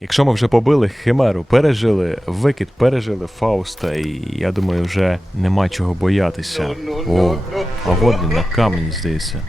Якщо ми вже побили Химеру, пережили викид, пережили Фауста, і я думаю, вже нема чого боятися. О, а він на камені, здається.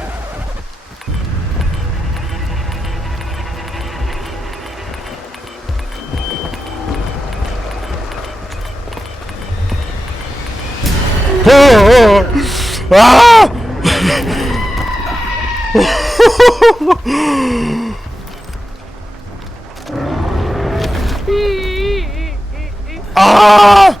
Running?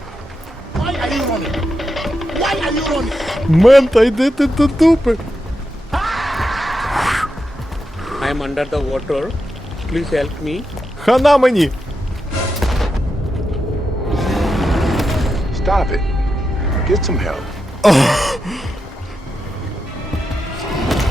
Мента, йди ти до дупи. I am under the water. Please help me. Хана мені. Stop it. Get some help.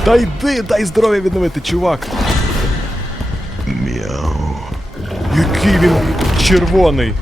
Та йди, дай здоров'я відновити, чувак. Meow. Який він червоний.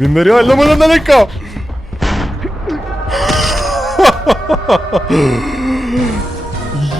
Він нереально мене налякав.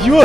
Йо.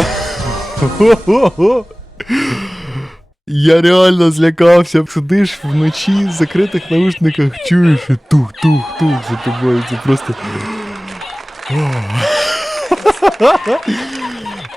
Я реально злякався. Сидиш вночі в закритих наушниках, чуєш і тух-тух-тух за тобою. Це просто.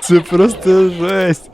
Це просто жесть.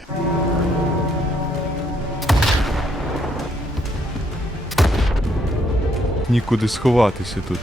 Нікуди сховатися тут.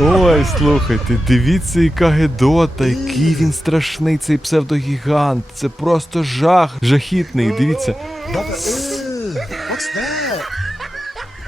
Ой, слухайте, дивіться, яка гедота, який він страшний, цей псевдогігант. Це просто жах, жахітний. Дивіться.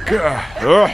Ка-!